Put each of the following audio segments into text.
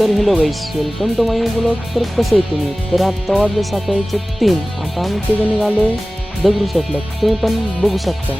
तर hello guys welcome to my blog तर कसं आहे तुम्ही? तर आत्ता वाजले सकाळचे तीन. आता आम्ही तिघं निघालो आहे दगडूशेठला तुम्ही पण बघू शकता.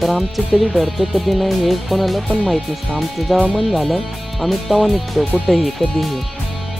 तर आमचे कधी ठरतं कधी नाही हे कोणाला पण माहीत नसतं. आमचं जेव्हा मन झालं आम्ही तेव्हा निघतो कुठेही कधीही.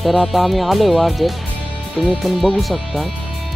तर आता आम्ही आलो आहे वारजेत. तुम्ही पण बघू शकता.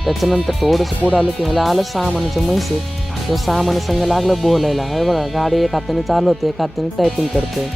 त्याच्यानंतर थोडंसं पुढं आलं की ह्याला आलं सहा महिन्याचं मैसेज तो महिन्या संग लागलं बोलायला. हे बघा गाडी एक हाताने चालवते एक हाताने टायपिंग करतोय.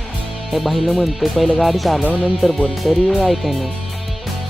हे बाईला म्हणते पहिलं गाडी चालव नंतर बोल तरी ऐकायनं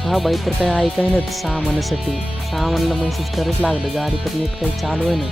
हा बाई तर काय ऐकाय ना सामानासाठी सामानला मेसेज करायच लागलं गाडी तर नीट काही चालू आहे ना.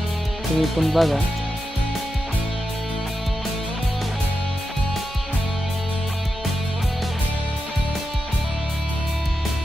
तुम्ही पण बघा.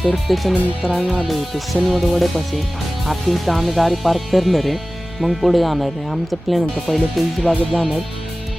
तर त्याच्यानंतर आम्ही आलो होतो शनिवार वड्यापाशी. आता इथं आम्ही गाडी पार्क करणार आहे मग पुढे जाणार आहे. आमचं प्लॅन होता पहिले तुळशी बागेत जाणार.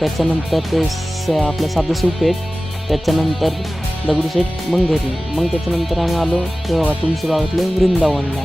त्याच्यानंतर ते स आपलं साधं सुपेट त्याच्यानंतर दगडूशेठ मग घरी मग त्याच्यानंतर आम्ही आलो तेव्हा तुमच्या भागातलं वृंदावनला.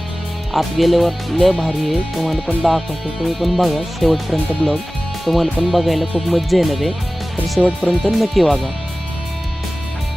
आत गेल्यावर लय भारी आहे. तुम्हाला पण दाखवतो. तुम्ही पण बघा शेवटपर्यंत ब्लॉग तुम्हाला पण बघायला खूप मज्जा येणार आहे. तर शेवटपर्यंत नक्की वागा.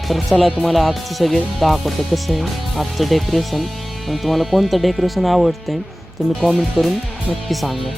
तर चला तुम्हाला आजचं सगळे दाखवतं कसं आहे आजचं डेकोरेशन आणि तुम्हाला कोणतं डेकोरेशन आवडतं आहे तुम्ही कॉमेंट करून नक्की सांगा.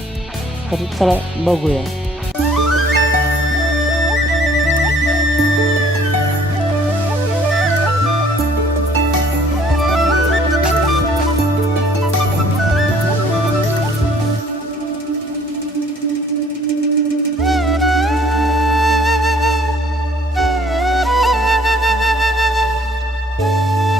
तर चला बघूया.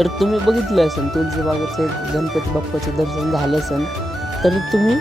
तर तुम्ही बघितलं असेल तुळशीबागेचं गणपती बाप्पाचं दर्शन झालं असेल तर तुम्ही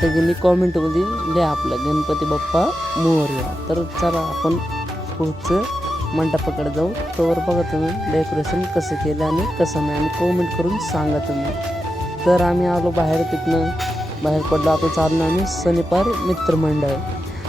सगळ्यांनी कॉमेंटमध्ये लिहा आपलं गणपती बाप्पा मोरया तर चला आपण पुढचं मंडपाकडे जाऊ. तोवर बघा तुम्ही डेकोरेशन कसं केलं आणि कसं नाही आणि कॉमेंट करून सांगा तुम्ही. तर आम्ही आलो बाहेर तिथनं. बाहेर पडलो आता चाललो आम्ही शनिपार मित्रमंडळ.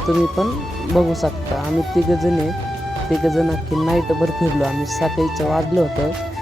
तुम्ही पण बघू शकता. आम्ही तिघंजण आहे तिघंजण अख्खी नाईटभर फिरलो. आम्ही सकाळीचं वाजलं होतं.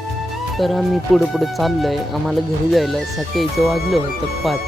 तर आम्ही पुढे पुढे चाललो आहे आम्हाला घरी जायला सकाळीचं वाजलं होतं पाच.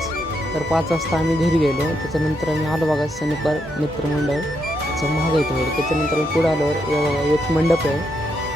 तर पाच वाजता आम्ही घरी गेलो. त्याच्यानंतर आम्ही आलो बघा शनिवार मित्रमंडळ. महागायचं महाग त्याच्यानंतर आम्ही पुढं आल्यावर बघा एक मंडप आहे.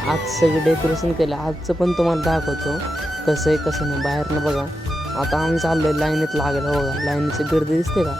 आज सगळं डेकोरेशन केलं. आजचं पण तुम्हाला दाखवतो. कसं आहे कसं नाही. बाहेरनं बघा. आता आम्ही चाललो आहे लाईनीत लागलं. हो बघा लाईनीची गर्दी दिसते का?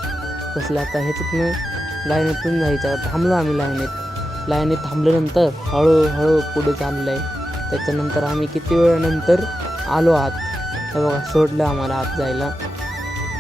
कसलं आता ह्याच्यातनं लाईनीतून जायचं. थांबलो आम्ही लाईनीत. लाईनीत थांबल्यानंतर हळूहळू पुढे चाललं आहे त्याच्यानंतर आम्ही किती वेळानंतर आलो आत. हे बघा सोडलं आम्हाला आत जायला.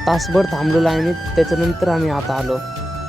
तासभर थांबलो लाईनीत त्याच्यानंतर आम्ही आत आलो.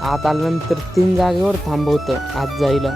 आत आल्यानंतर तीन जागेवर थांबवतं आत जायला.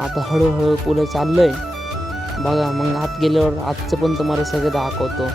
आता हळूहळू पुढे चाललं आहे बघा मग आत गेल्यावर आजचं पण तुम्हाला सगळं दाखवतो.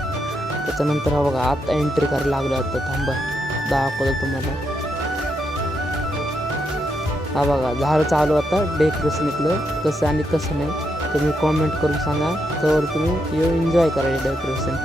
त्याच्यानंतर हा बघा आत एंट्री करायला लागलं होतं थांबा दाखवतो तुम्हाला. हा बघा झाड चालू आता डेकोरेशन इथलं कसं आणि कसं नाही. तुम्ही कॉमेंट करून सांगा. तर तुम्ही येऊ एन्जॉय करा डेकोरेशन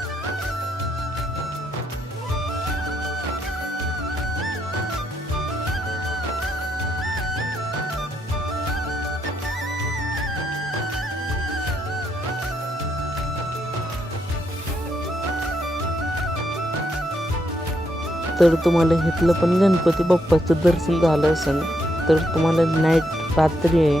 तर तुम्हाला इथलं पण गणपती बाप्पाचं दर्शन झालं असेल तर तुम्हाला नाईट रात्री आहे.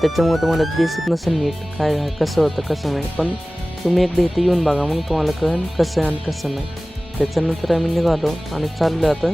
त्याच्यामुळे तुम्हाला दिसत नसेल नीट काय कसं होतं कसं नाही. पण तुम्ही एकदा इथे येऊन बघा मग तुम्हाला कळेल कसं आहे आणि कसं नाही. त्याच्यानंतर आम्ही निघालो आणि चाललो आता.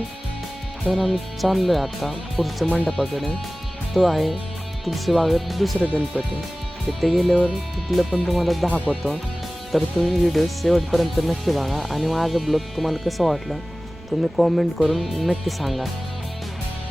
तर आम्ही चाललो आहे आता पुढच्या मंडपाकडे. तो आहे तुळशीबागेत दुसरं गणपती. तिथे गेल्यावर तिथलं पण तुम्हाला दाखवतो. तर तुम्ही व्हिडिओ शेवटपर्यंत नक्की बघा आणि माझं ब्लॉग तुम्हाला कसं वाटलं तुम्ही कॉमेंट करून नक्की सांगा.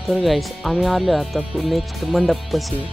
तर गाईस आम्ही आलो आता नेक्स्ट मंडपपाशी.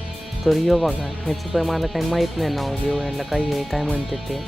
तर यो बघा ह्याचं तर मला काही माहीत नाही नाव यो ह्याला काही आहे काय म्हणते ते.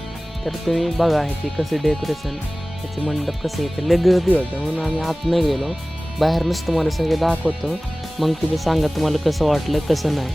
तर तुम्ही बघा ह्याची कसं डेकोरेशन ह्याचे मंडप कसं येतं लय गर्दी होतं म्हणून आम्ही आत नाही गेलो. बाहेरनंच तुम्हाला सगळे दाखवतो. मग तुम्ही सांगा तुम्हाला कसं वाटलं कसं नाही.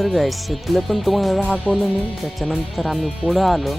तर गाईस इथलं पण तुम्हाला दाखवलं मी. त्याच्यानंतर आम्ही पुढं आलो.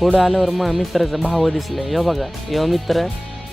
पुढं आल्यावर मग मित्राचा भाव दिसला यो बघा यो मित्र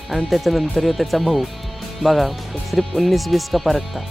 आणि त्याच्यानंतर यो त्याचा भाऊ. बघा सिर्फ उन्नीस वीस का परकता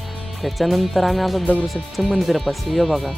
त्याच्यानंतर आम्ही आता दगडूशेठच्या मंदिरापाशी. यो बघा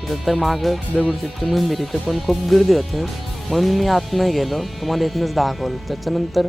तिथं तर मागं दगडूशेठचं मंदिर इथं पण खूप गर्दी होतं. म्हणून मी आत नाही गेलो. तुम्हाला इथनंच दाखवलं. त्याच्यानंतर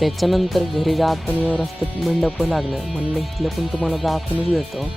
त्याच्यानंतर घरी जाताना रस्त्यात मंडप लागलं. म्हणलं इथलं पण तुम्हाला दाखवूनच देतो.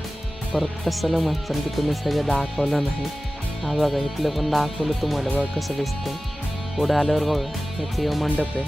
परत कसलं म्हणसान की तुम्ही सगळं दाखवलं नाही? हा बघा इथलं पण दाखवलं तुम्हाला बघा कसं दिसतं पुढे आल्यावर बघा ह्याची मंडप आहे.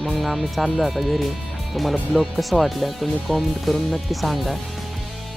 मग आम्ही चाललो आता घरी. तुम्हाला ब्लॉग कसं वाटलं तुम्ही कॉमेंट करून नक्की सांगा.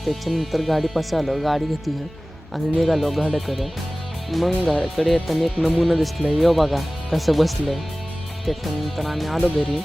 त्याच्यानंतर गाडी आलो गाडी घेतली आणि निघालो घराकडे मग घराकडे येताना एक नमुना दिसलं यो बघा कसं बसलं आहे त्याच्यानंतर आम्ही आलो घरी.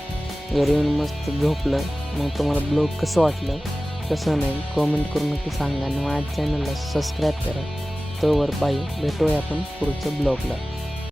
घरी येऊन मस्त झोपलं. मग तुम्हाला ब्लॉग कसं वाटलं? कसं नाही कॉमेंट करून नक्की सांगा आणि माझ्या चॅनलला सबस्क्राईब करा. तोवर बाई भेटूया आपण पुढच्या ब्लॉगला